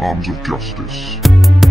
arms of justice.